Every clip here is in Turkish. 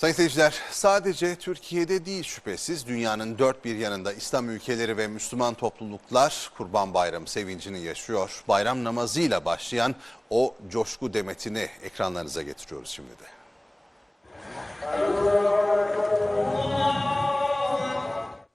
Sayın seyirciler, sadece Türkiye'de değil şüphesiz dünyanın dört bir yanında İslam ülkeleri ve Müslüman topluluklar Kurban Bayramı sevincini yaşıyor. Bayram namazıyla başlayan o coşku demetini ekranlarınıza getiriyoruz şimdi de.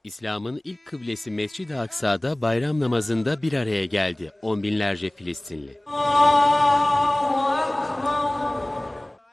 İslam'ın ilk kıblesi Mescid-i Aksa'da bayram namazında bir araya geldi on binlerce Filistinli.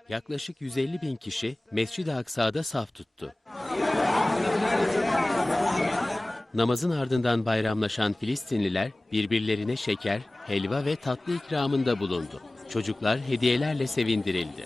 Yaklaşık 150 bin kişi Mescid-i Aksa'da saf tuttu. Namazın ardından bayramlaşan Filistinliler birbirlerine şeker, helva ve tatlı ikramında bulundu. Çocuklar hediyelerle sevindirildi.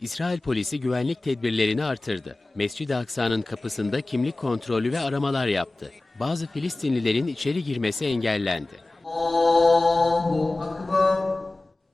İsrail polisi güvenlik tedbirlerini artırdı. Mescid-i Aksa'nın kapısında kimlik kontrolü ve aramalar yaptı. Bazı Filistinlilerin içeri girmesi engellendi.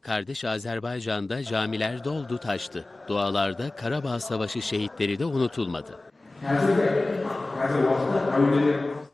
Kardeş Azerbaycan'da camiler doldu taştı. Dualarda Karabağ Savaşı şehitleri de unutulmadı.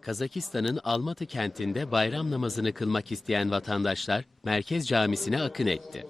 Kazakistan'ın Almatı kentinde bayram namazını kılmak isteyen vatandaşlar Merkez Camisi'ne akın etti.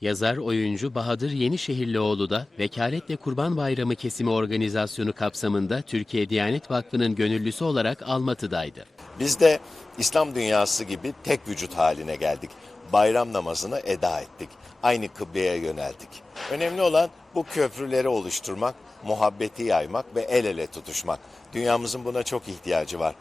Yazar oyuncu Bahadır Yenişehirlioğlu da Vekaletle Kurban Bayramı Kesimi Organizasyonu kapsamında Türkiye Diyanet Vakfı'nın gönüllüsü olarak Almatı'daydı. Biz de İslam dünyası gibi tek vücut haline geldik. Bayram namazını eda ettik. Aynı kıbleye yöneldik. Önemli olan bu köprüleri oluşturmak, muhabbeti yaymak ve el ele tutuşmak. Dünyamızın buna çok ihtiyacı var.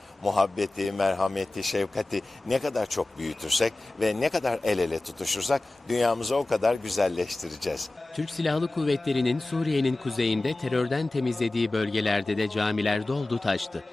Muhabbeti, merhameti, şefkati ne kadar çok büyütürsek ve ne kadar el ele tutuşursak dünyamızı o kadar güzelleştireceğiz. Türk Silahlı Kuvvetleri'nin Suriye'nin kuzeyinde terörden temizlediği bölgelerde de camiler doldu taştı.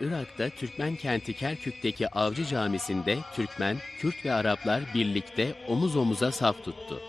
Irak'ta Türkmen kenti Kerkük'teki Avcı Camisi'nde Türkmen, Kürt ve Araplar birlikte omuz omuza saf tuttu.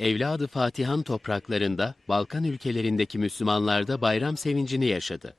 Evladı Fatihan topraklarında Balkan ülkelerindeki Müslümanlar da bayram sevincini yaşadı.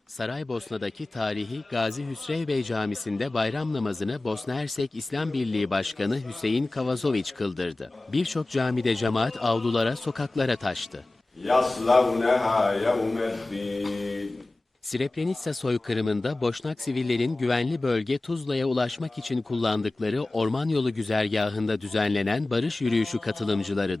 Saraybosna'daki tarihi Gazi Hüsrev Bey Camisi'nde bayram namazını Bosna Hersek İslam Birliği Başkanı Hüseyin Kavazoviç kıldırdı. Birçok camide cemaat avlulara, sokaklara taştı. يصلونها يوم الدين Srebrenica soykırımında Boşnak sivillerin güvenli bölge Tuzla'ya ulaşmak için kullandıkları orman yolu güzergahında düzenlenen barış yürüyüşü katılımcıları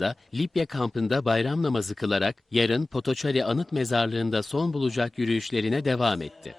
da Libya kampında bayram namazı kılarak yarın Potoçari Anıt Mezarlığı'nda son bulacak yürüyüşlerine devam etti.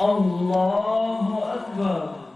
Allahu Ekber.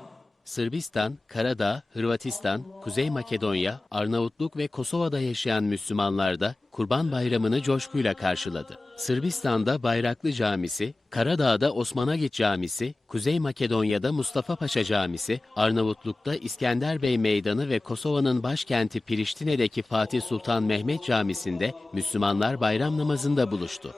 Sırbistan, Karadağ, Hırvatistan, Kuzey Makedonya, Arnavutluk ve Kosova'da yaşayan Müslümanlar da Kurban Bayramı'nı coşkuyla karşıladı. Sırbistan'da Bayraklı Camisi, Karadağ'da Osmanagit Camisi, Kuzey Makedonya'da Mustafa Paşa Camisi, Arnavutluk'ta İskender Bey Meydanı ve Kosova'nın başkenti Priştine'deki Fatih Sultan Mehmet Camisi'nde Müslümanlar bayram namazında buluştu.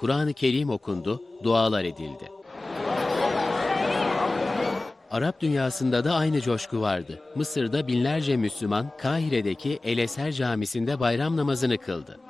Kur'an-ı Kerim okundu, dualar edildi. Arap dünyasında da aynı coşku vardı. Mısır'da binlerce Müslüman Kahire'deki El Eser Camisi'nde bayram namazını kıldı.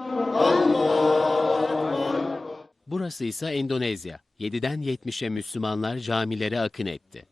Burası ise Endonezya. 7'den 70'e Müslümanlar camilere akın etti.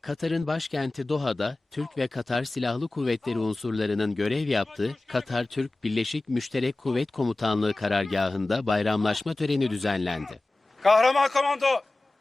Katar'ın başkenti Doha'da Türk ve Katar Silahlı Kuvvetleri unsurlarının görev yaptığı Katar Türk Birleşik Müşterek Kuvvet Komutanlığı karargahında bayramlaşma töreni düzenlendi. Kahraman komando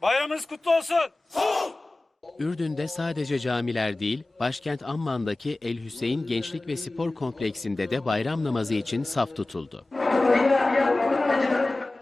bayramınız kutlu olsun. Ürdün'de sadece camiler değil, başkent Amman'daki El Hüseyin Gençlik ve Spor Kompleksinde de bayram namazı için saf tutuldu.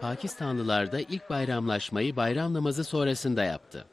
Pakistanlılar da ilk bayramlaşmayı bayram namazı sonrasında yaptı.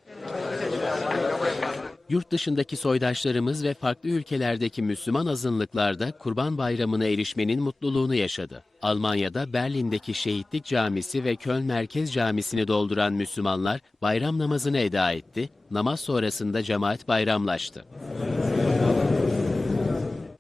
Yurt dışındaki soydaşlarımız ve farklı ülkelerdeki Müslüman azınlıklarda Kurban Bayramı'na erişmenin mutluluğunu yaşadı. Almanya'da Berlin'deki Şehitlik Camisi ve Köln Merkez Camisi'ni dolduran Müslümanlar bayram namazını eda etti. Namaz sonrasında cemaat bayramlaştı.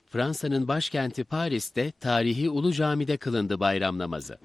Fransa'nın başkenti Paris'te tarihi Ulu Cami'de kılındı bayram namazı.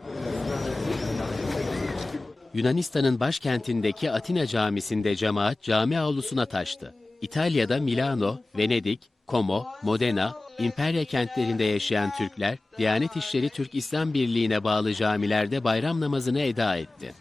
Yunanistan'ın başkentindeki Atina Camisi'nde cemaat cami avlusuna taştı. İtalya'da Milano, Venedik, Como, Modena, İmperya kentlerinde yaşayan Türkler, Diyanet İşleri Türk İslam Birliği'ne bağlı camilerde bayram namazını eda etti.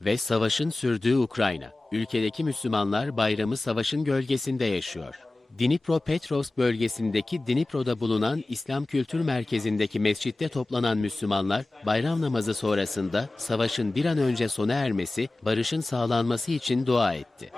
Ve savaşın sürdüğü Ukrayna. Ülkedeki Müslümanlar bayramı savaşın gölgesinde yaşıyor. Dnipropetrovsk bölgesindeki Dnipro'da bulunan İslam Kültür Merkezi'ndeki mescitte toplanan Müslümanlar bayram namazı sonrasında savaşın bir an önce sona ermesi, barışın sağlanması için dua etti.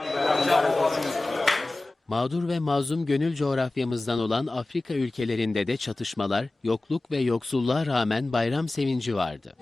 Mağdur ve mazlum gönül coğrafyamızdan olan Afrika ülkelerinde de çatışmalar, yokluk ve yoksulluğa rağmen bayram sevinci vardı.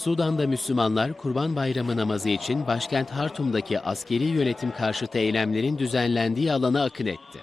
Sudan'da Müslümanlar Kurban Bayramı namazı için başkent Hartum'daki askeri yönetim karşıtı eylemlerin düzenlendiği alana akın etti.